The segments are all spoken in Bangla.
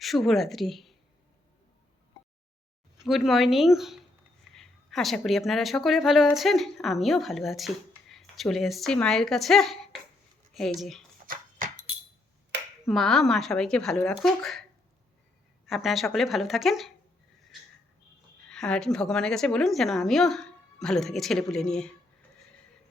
শুভরাত্রি। গুড মর্নিং আশা করি আপনারা সকলে ভালো আছেন, আমিও ভালো আছি। চলে এসেছি মায়ের কাছে। এই যে। মা মা সবাইকে ভালো রাখুক। আপনারা সকলে ভালো থাকেন। আর ভগবানের কাছে বলুন যেন আমিও ভালো থাকি ছেলেপুলে নিয়ে।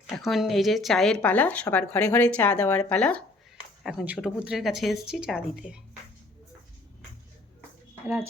এখন এই যে চায়ের পালা, সবার ঘরে ঘরে চা দেওয়ার পালা। এখন ছোটো পুত্রের কাছে এসেছি চা দিতে। রাজ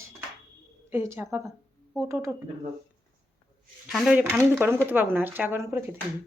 এই যে চা পাবা ওট ওট ওট ঠান্ডা হয়ে যাবে। আমি কিন্তু গরম করতে পারব না আর চা গরম করে খেতে হবে।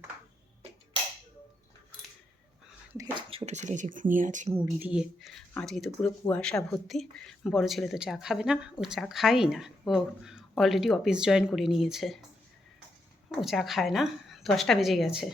দেখেছি ছোটো ছেলে যে ঘুমিয়ে আছে মুড়ি দিয়ে। আজকে তো পুরো কুয়াশা ভর্তি। বড় ছেলে তো চা খাবে না ও চা খায়ই না। ও অলরেডি অফিস জয়েন করে নিয়েছে। ও চা খায় না দশটা বেজে গেছে।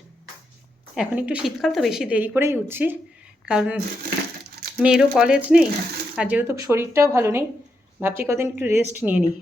এখন একটু শীতকাল তো বেশি দেরি করেই উঠছি। কারণ মেয়েরও কলেজ নেই আর যেহেতু শরীরটাও ভালো নেই ভাবছি কদিন একটু রেস্ট নিয়ে নিই,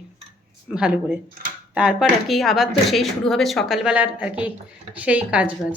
ভালো করে। তারপর আর কি, আবার তো সেই শুরু হবে সকালবেলার আর কি সেই কাজ বাজ।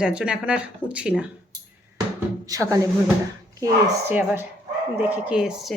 যার জন্য এখন আর উঠছি না সকালে ভোরবেলা। কে এসছে আবার? দেখি কে এসছে।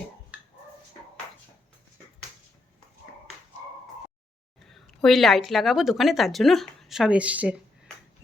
ওই লাইট লাগাবো দোকানে, তার জন্য সব এসছে।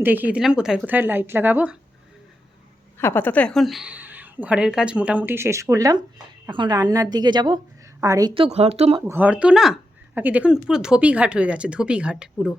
দেখিয়ে দিলাম কোথায় কোথায় লাইট লাগাবো। আপাতত এখন ঘরের কাজ মোটামুটি শেষ করলাম। এখন রান্নার দিকে যাব। আর এই তো ঘর তো ঘর তো না, আর কি দেখুন পুরো ধোপি ঘাট হয়ে গেছে ধোপি ঘাট পুরো।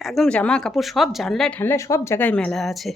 একদম জামা কাপড় সব জানলায় ঠান্ডায় সব জায়গায় মেলা আছে।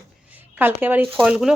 কালকে আবার এই ফলগুলো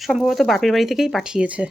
সম্ভবত বাপের বাড়ি থেকেই পাঠিয়েছে।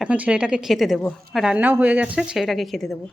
এখন ছেলেটাকে খেতে দেবো। রান্নাও হয়ে গেছে, ছেলেটাকে খেতে দেবো।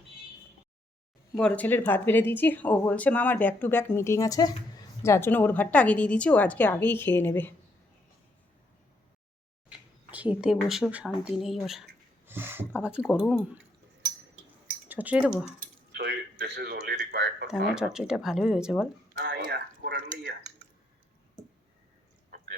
বড় ছেলের ভাত বেড়ে দিয়েছি। ও বলছে, মা, আমার ব্যাক টু ব্যাক মিটিং আছে। যার জন্য ওর ভাতটা আগে দিয়ে দিয়েছি। ও আজকে আগেই খেয়ে নেবে। খেতে বসেও শান্তি নেই ওর। বাবা কি গরম? চচ্চড়ি দেবো? So you, this is only required for তার মানে চচ্চড়িটা ভালোই হয়েছে বল। yeah.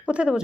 কোথায় দেবো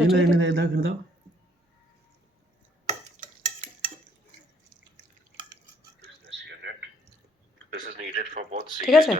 ঠিক আছে।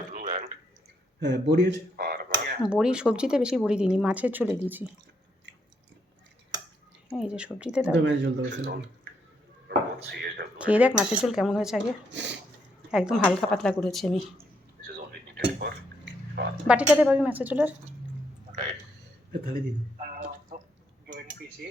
হ্যাঁ বড়ি বড়ি সবজিতে বেশি বড়ি দিইনি মাছের চলে দিয়েছি। এই যে সবজিতে. খেয়ে দেখ মাছের ঝোল কেমন হয়েছে আগে? একদম হালকা পাতলা করেছি আমি। pharma. বাটিটাতে পাবি মাছের ঝোলের।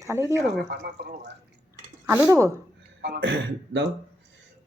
থালি দিয়ে দেবো? আলু দেবো? দাও।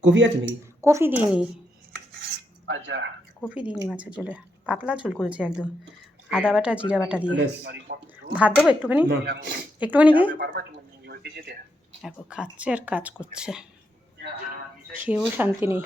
কফি আছে নাকি? কফি দিইনি। কফি দিইনি মাছের ঝোলে। পাতলা ঝোল করেছি একদম। আদা বাটা জিরা বাটা দিয়ে। ভাত দেবো একটুখানি? একটুখানি দিই দেখো খাচ্ছে আর কাজ করছে। খেয়েও শান্তি নেই।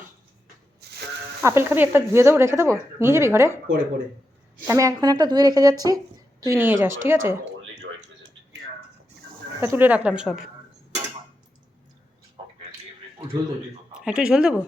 আপেল খাবি একটা ধুয়ে দেবো রেখে দেবো? নিয়ে যাবি ঘরে? পরে পরে। আমি এখন একটা ধুয়ে রেখে যাচ্ছি তুই নিয়ে যাস ঠিক আছে. তা তুলে রাখলাম সব। একটু ঝোল দেবো?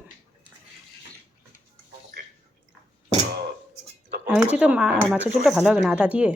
Okay. আমি তো মা- মাছের ঝোলটা ভালো হবে না আদা দিয়ে?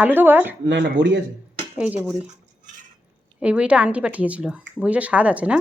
আলু দেবো আর না না বড়ি আছে। এই যে বুড়ি। এই বইটা আন্টি পাঠিয়েছিল। বইটা স্বাদ আছে না?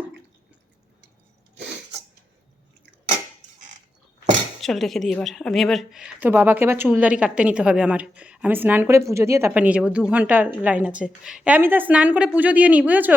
চল রেখে দিই এবার। আমি এবার তোর বাবাকে এবার চুলদারি কাটতে নিতে হবে আমার। আমি স্নান করে পুজো দিয়ে তারপর নিয়ে যাব। দু ঘণ্টা লাইন আছে। এ আমি তা স্নান করে পুজো দিয়ে নিই বুঝেছ?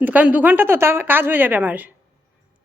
কারণ দু ঘণ্টা তো তা কাজ হয়ে যাবে আমার।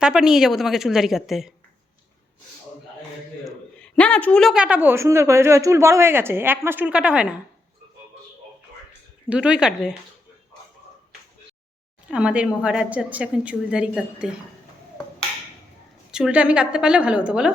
তারপর নিয়ে যাব তোমাকে চুলদারি কাটতে। না না চুলও কাটাবো সুন্দর করে। চুল বড় হয়ে গেছে এক মাস চুল কাটা হয় না। দুটোই কাটবে। আমাদের মহারাজ যাচ্ছে এখন চুলদারি কাটতে। চুলটা আমি কাটতে পারলে ভালো হতো বলো?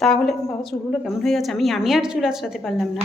তাহলে বাবা চুলগুলো কেমন হয়ে গেছে? আমি আমি আর চুল আঁচড়াতে পারলাম না।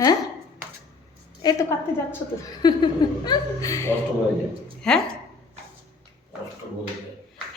হ্যাঁ? এই তো কাটতে যাচ্ছ তো। হ্যাঁ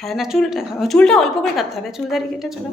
হ্যাঁ না চুলটা চুলটা অল্প করে কাটতে হবে চুলদারি কেটে চলো।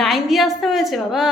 লাইন দিয়ে আসতে হয়েছে বাবা।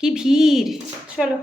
কি ভিড়। চলো।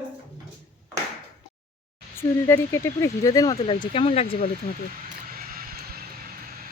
চুলদারি কেটে পুরো হিরোদের মতো লাগছে কেমন লাগছে বলো তোমাকে?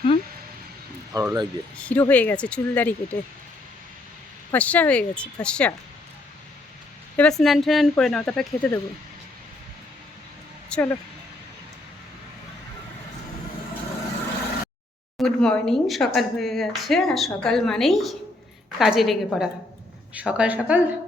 হুম? ভালো লাগছে। হিরো হয়ে গেছে চুলদারি কেটে। ফর্সা হয়ে গেছে ফর্সা এবার স্নান টান করে নাও তারপর খেতে দেবো। চলো। গুড মর্নিং সকাল হয়ে গেছে আর সকাল মানেই কাজে লেগে পড়া। সকাল সকাল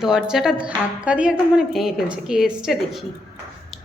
দরজাটা ধাক্কা দিয়ে একদম মানে ভেঙে ফেলছে, কে এসছে দেখি।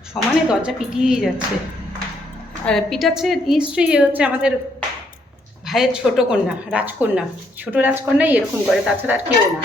সমানে দরজা পিটিয়েই যাচ্ছে। আর পিটাচ্ছে নিশ্চয়ই হচ্ছে আমাদের ভাইয়ের ছোট কন্যা, রাজকন্যা। ছোট রাজকন্যাই এরকম করে, তাছাড়া আর কেউ না।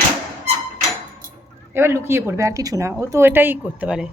এবার লুকিয়ে পড়বে, আর কিছু না। ও তো এটাই করতে পারে।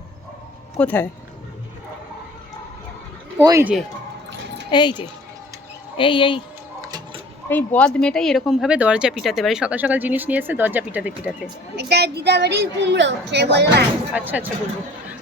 কোথায়? ওই যে, এই যে। এই এই। এই বদ মেয়েটাই এরকমভাবে দরজা পিটাতে পারে। সকাল সকাল জিনিস নিয়ে এসে দরজা পিটাতে পিটাতে। এটা দিদাবাড়ির কুমড়ো সে বলবা আচ্ছা আচ্ছা বলব।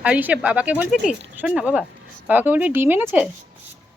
আর ইসে বাবাকে বলবি কি? শোন না বাবা বাবাকে বলবি ডিম এনেছে?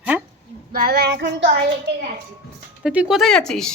হ্যাঁ? বাবা এখন টয়লেটে গেছে। তো তুই কোথায় যাচ্ছিস?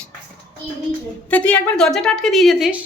তো তুই একবার দরজাটা আটকে দিয়ে যেতিস।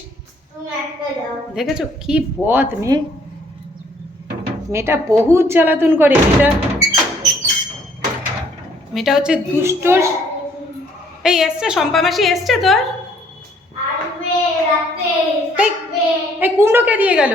তুমি একটা দাও। দেখেছ? কি বদ মেয়ে। মেয়েটা বহুত জ্বালাতন করে মেয়েটা। মেয়েটা হচ্ছে দুষ্ট এই এসছে শম্পা মাসি এসছে তোর? এই- এই কুমড়োকে দিয়ে গেল?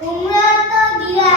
কুমড়ো তো দিদা।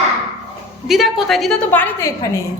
দিদা কোথায়? দিদা তো বাড়িতে এখানে।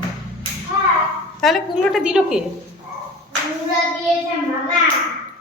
হ্যাঁ। তাহলে কুমড়োটা দিল কে? কুমড়ো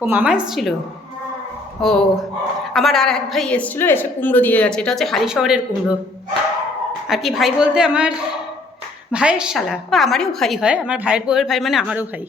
ও মামা এসেছিল? হ্যাঁ। ও আমার আর এক ভাই এসেছিল এসে কুমড়ো দিয়ে গেছে। এটা হচ্ছে হালি শহরের কুমড়ো। আর কি ভাই বলতে আমার ভাইয়ের শালা। ও, আমারও ভাই হয়, আমার ভাইয়ের বউয়ের ভাই মানে আমারও ভাই।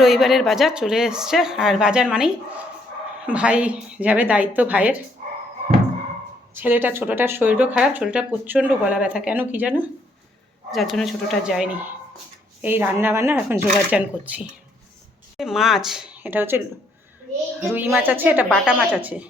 রবিবারের বাজার চলে এসছে, আর বাজার মানেই ভাই যাবে দায়িত্ব ভাইয়ের। ছেলেটা ছোটোটার শরীরও খারাপ, ছোটোটা প্রচণ্ড গলা ব্যথা, কেন কি জানো? যার জন্য ছোটোটা যায়নি। এই রান্না বান্না এখন জোগাড় করছি। মাছ, এটা হচ্ছে রুই মাছ আছে, এটা বাটা মাছ আছে।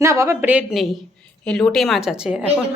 না বাবা, ব্রেড নেই, এই লোটে মাছ আছে। এখন।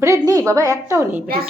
ব্রেড নেই বাবা একটাও নেই ব্রেড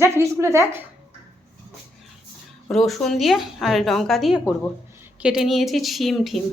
যা ফ্রিজগুলো দেখ। রসুন দিয়ে আর লঙ্কা দিয়ে করব। কেটে নিয়েছি ছিম ঠিম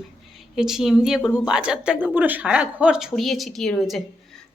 এই ছিম দিয়ে করব। বাজার তো একদম পুরো সারা ঘর ছড়িয়ে ছিটিয়ে রয়েছে।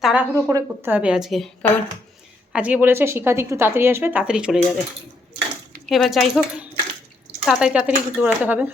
তাড়াহুড়ো করে করতে হবে আজকে। কারণ আজকে বলেছে শিখাদি একটু তাড়াতাড়ি আসবে তাড়াতাড়ি চলে যাবে। এবার যাই হোক তাড়াতাড়ি তাড়াতাড়ি দৌড়াতে হবে।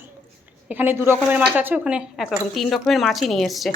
এখানে দু রকমের মাছ আছে ওখানে একরকম তিন রকমের মাছই নিয়ে এসছে।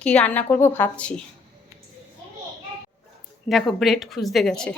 কী রান্না করব ভাবছি। দেখো ব্রেড খুঁজতে গেছে।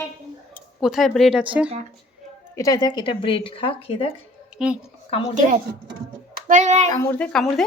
কোথায় ব্রেড আছে? এটা। দেখ এটা ব্রেড খা খেয়ে দেখ। হুম, কামড় দে। কামড় দে কামড় দে।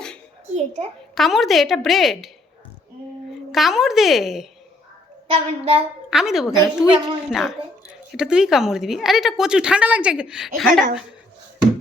কামড় দে এটা ব্রেড কামড় দে। আমি দেবো কেন? তুই না এটা তুই কামড় দিবি। আরে এটা কচু ঠান্ডা লাগছে। ঠান্ডা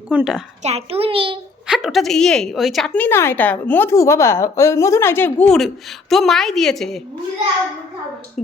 কোনটা? চাটুনি। হাট, ওটা ইয়ে ওই চাটনি না এটা? মধু, বাবা, ওই মধু না যে গুড়। তো মাই দিয়েছে।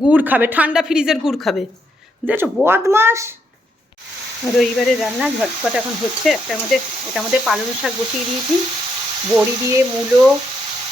গুড় খাবে, ঠান্ডা ফ্রিজের গুড় খাবে। দেখছ বদমাস রবিবারের রান্না ঝটপট এখন হচ্ছে। একটার মধ্যে এটা মধ্যে পালং শাক বসিয়ে দিয়েছি। বড়ি দিয়ে মূলো,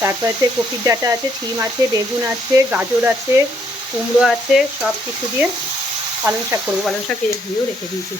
তারপরে কপির ডাঁটা আছে, ছিম আছে, বেগুন আছে, গাজর আছে, কুমড়ো আছে, সব কিছু দিয়ে পালং শাক করব। পালং শাক দিয়েও রেখে দিয়েছি।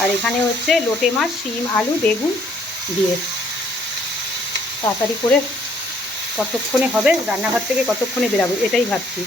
আর এখানে হচ্ছে লোটে মাছ, শিম, আলু, বেগুন দিয়ে। তাড়াতাড়ি করে কতক্ষণে হবে? রান্নাঘর থেকে কতক্ষণে বেরাবো? এটাই ভাবছি।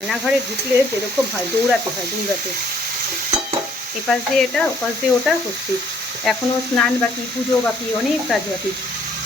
রান্নাঘরে ঢুকলে যেরকম হয়, দৌড়াতে হয়, দৌড়াতে। এপাশ দিয়ে এটা, ওপাশ দিয়ে ওটা করছি। এখনও স্নান বাকি, পুজো বাকি, অনেক কাজ বাকি।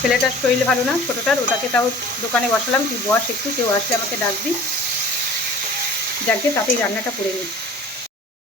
ছেলেটার শরীর ভালো না, ছোটোটার, ওটাকে তাও দোকানে বসালাম। তুই বস একটু, কেউ আসলে আমাকে ডাকবি। যাকে তাতেই রান্নাটা করে নিই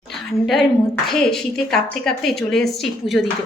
ঠান্ডার মধ্যে শীতে কাঁপতে কাঁপতে চলে এসেছি পুজো দিতে।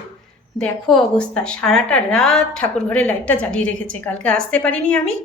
দেখো অবস্থা, সারাটা রাত ঠাকুর ঘরে লাইটটা জ্বালিয়ে রেখেছে, কালকে আসতে পারিনি আমি।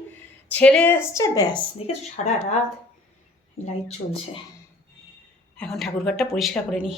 ছেলে এসছে, ব্যাস, দেখেছ? সারা রাত লাইট চলছে। এখন ঠাকুরঘরটা পরিষ্কার করে নিই।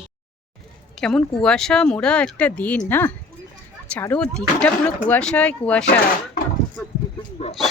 কেমন কুয়াশা মোড়া একটা দিন, না? চারো দিকটা পুরো কুয়াশায় কুয়াশা।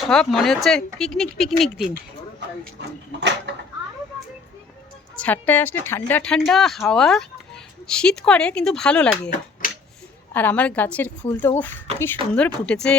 সব মনে হচ্ছে পিকনিক পিকনিক দিন। ছাদটায় আসলে ঠান্ডা ঠান্ডা হাওয়া শীত করে, কিন্তু ভালো লাগে। আর আমার গাছের ফুল তো উফ, কি সুন্দর ফুটেছে।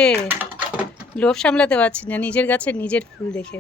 লোভ সামলাতে পারছি না, নিজের গাছের নিজের ফুল দেখে।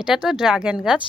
এটা তো ড্রাগন গাছ।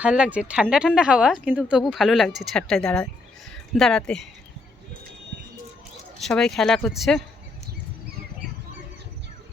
ভালো লাগছে, ঠান্ডা ঠান্ডা হাওয়া, কিন্তু তবু ভালো লাগছে ছাদটায় দাঁড়া, দাঁড়াতে। সবাই খেলা করছে।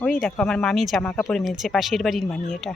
ওই দেখো, আমার মামি জামা কাপড় মেলছে, পাশের বাড়ির মামি এটা।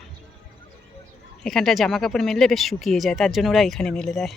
এখানটা জামা কাপড় মেললে বেশ শুকিয়ে যায়, তার জন্য ওরা এখানে মেলে দেয়।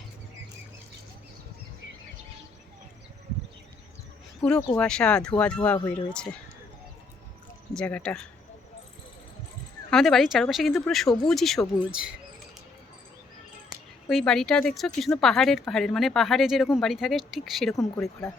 পুরো কুয়াশা ধোয়া ধোয়া হয়ে রয়েছে জায়গাটা। আমাদের বাড়ির চারপাশে কিন্তু পুরো সবুজই সবুজ। ওই বাড়িটা দেখছ কি সুন্দর পাহাড়ের পাহাড়ের মানে পাহাড়ে যেরকম বাড়ি থাকে ঠিক সেরকম করে করা।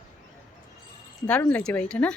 দারুণ লাগছে বাড়িটা না?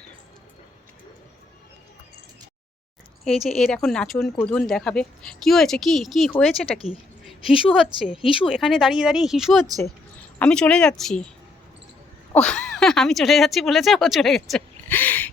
এই যে এর এখন নাচন কোদন দেখাবে। কি হয়েছে? কি? কি হয়েছেটা কি? হিসু হচ্ছে, হিসু এখানে দাঁড়িয়ে দাঁড়িয়ে হিসু হচ্ছে। আমি চলে যাচ্ছি। ও আমি চলে যাচ্ছি বলেছে ও চলে গেছে।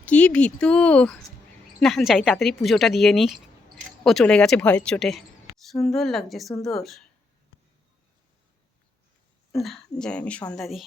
কি ভীতু। না যাই তাড়াতাড়ি পুজোটা দিয়ে নিই ও চলে গেছে ভয়ের চোটে। সুন্দর লাগছে সুন্দর। না যাই আমি সন্ধ্যা দিই।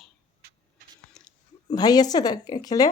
ভাই এসছে তা খেলে?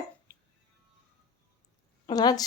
রাজ?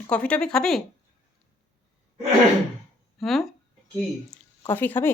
কফি টফি খাবে? হুম? কি? কফি খাবে?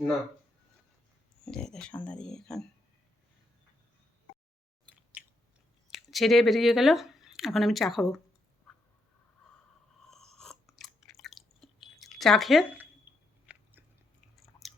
না। দিয়ে এখন ছেড়ে বেরিয়ে গেল, এখন আমি চা খাব। চা খেয়ে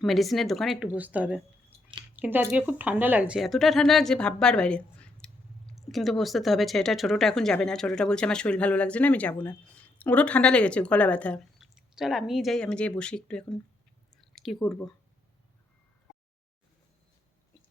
মেডিসিনের দোকানে একটু বসতে হবে। কিন্তু আজকে খুব ঠান্ডা লাগছে, এতটা ঠান্ডা লাগছে ভাববার বাইরে। কিন্তু বসতে হবে, ছেলেটা ছোটোটা এখন যাবে না, ছোটোটা বলছে আমার শরীর ভালো লাগছে না, আমি যাব না। ওরও ঠান্ডা লেগেছে, গলা ব্যথা। চল আমিই যাই, আমি যেয়ে বসি একটু এখন। কী করব?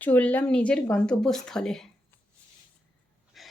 চললাম নিজের গন্তব্যস্থলে।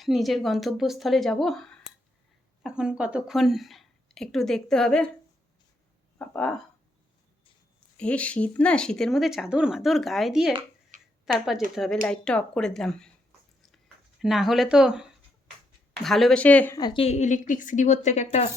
নিজের গন্তব্যস্থলে যাব। এখন কতক্ষণ একটু দেখতে হবে। বাবা, এই শীত না, শীতের মধ্যে চাদর মাদর গায়ে দিয়ে তারপর যেতে হবে। লাইটটা অফ করে দিলাম। না হলে তো ভালোবেসে আর কি ইলেকট্রিক সিডিবোর থেকে একটা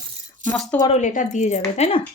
মস্ত বড় লেটার দিয়ে যাবে, তাই না?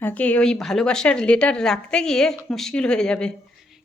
আর কি ওই ভালোবাসার লেটার রাখতে গিয়ে মুশকিল হয়ে যাবে।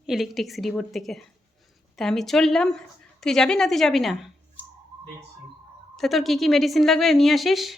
ইলেকট্রিক বোর্ড থেকে। তা আমি চললাম। তুই যাবি না? তুই যাবি না? তা তোর কী কী মেডিসিন লাগবে? নিয়ে আসিস?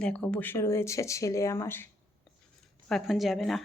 দেখো বসে রয়েছে ছেলে আমার। এখন যাবে না।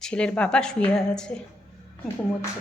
ছেলের বাবা শুয়ে আছে ঘুমোচ্ছে।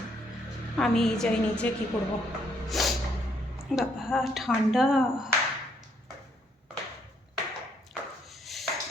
আমি যাই নিচে কী করব? বাবা ঠান্ডা।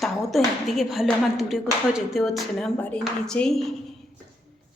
তাও তো একদিকে ভালো আমার দূরে কোথাও যেতে হচ্ছে না বাড়ির নিচেই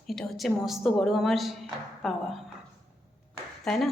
এটা হচ্ছে মস্ত বড় আমার পাওয়া, তাই না?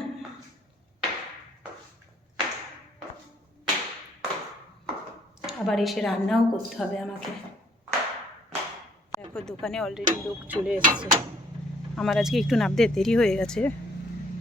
আবার এসে রান্নাও করতে হবে আমাকে। দেখো, দোকানে অলরেডি লোক চলে এসছে। আমার আজকে একটু নামতে দেরি হয়ে গেছে।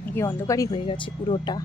নাকি অন্ধকারই হয়ে গেছে পুরোটা।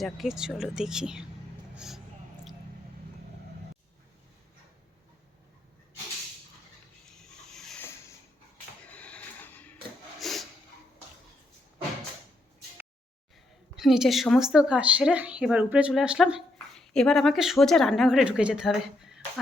যাকে, চলো দেখি। নিচের সমস্ত কাজ সেরে এবার উপরে চলে আসলাম। এবার আমাকে সোজা রান্নাঘরে ঢুকে যেতে হবে।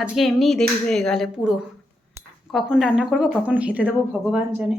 আজকে এমনিই দেরি হয়ে গেলে পুরো। কখন রান্না করব, কখন খেতে দেবো ভগবান জানে।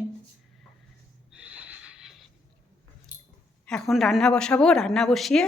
এখন রান্না বসাবো, রান্না বসিয়ে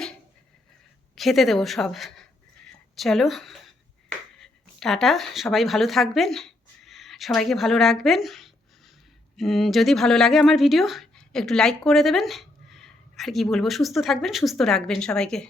খেতে দেবো সব। চলো, টাটা, সবাই ভালো থাকবেন, সবাইকে ভালো রাখবেন। যদি ভালো লাগে আমার ভিডিও, একটু লাইক করে দেবেন। আর কি বলব? সুস্থ থাকবেন, সুস্থ রাখবেন সবাইকে।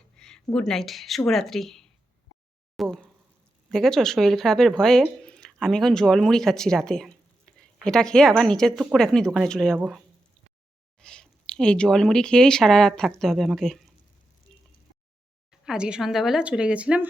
গুড নাইট, শুভরাত্রি। ও, দেখেছ? শরীর খারাপের ভয়ে আমি এখন জল মুড়ি খাচ্ছি রাতে। এটা খেয়ে আবার নিচের টুক করে এখনই দোকানে চলে যাব। এই জল মুড়ি খেয়েই সারা রাত থাকতে হবে আমাকে। আজকে সন্ধ্যাবেলা চলে গেছিলাম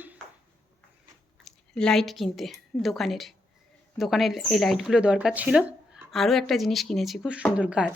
লাইট কিনতে দোকানের। দোকানের এই লাইটগুলো দরকার ছিল। আরও একটা জিনিস কিনেছি, খুব সুন্দর গাছ।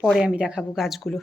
পরে আমি দেখাবো গাছগুলো।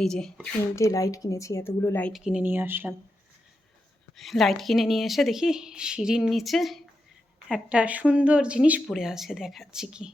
এই যে তিনটে লাইট কিনেছি, এতগুলো লাইট কিনে নিয়ে আসলাম। লাইট কিনে নিয়ে এসে দেখি সিঁড়ির নিচে একটা সুন্দর জিনিস পড়ে আছে, দেখাচ্ছি কি।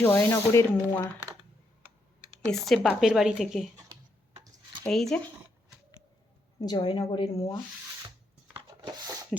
জয়নগরের মোয়া এসছে বাপের বাড়ি থেকে। এই যে জয়নগরের মোয়া।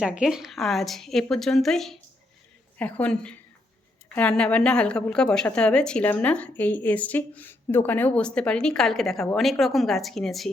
যাকে আজ এ পর্যন্তই। এখন রান্নাবান্না হালকা ফুলকা বসাতে হবে, ছিলাম না এই এসছি। দোকানেও বসতে পারিনি, কালকে দেখাবো। অনেক রকম গাছ কিনেছি।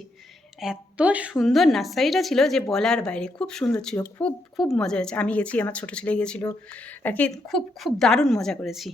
এত সুন্দর নার্সারিটা ছিল যে বলার বাইরে, খুব সুন্দর ছিল, খুব খুব মজা হয়েছে। আমি গেছি, আমার ছোটো ছেলে গেছিল আর কি খুব খুব দারুণ মজা করেছি।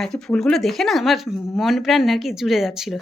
আর কি ফুলগুলো দেখে না আমার মন প্রাণ আর কি জুড়ে যাচ্ছিল।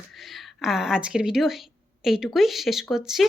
আজকের ভিডিও এইটুকুই, শেষ করছি।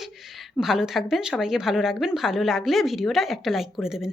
ভালো থাকবেন, সবাইকে ভালো রাখবেন। ভালো লাগলে ভিডিওটা একটা লাইক করে দেবেন।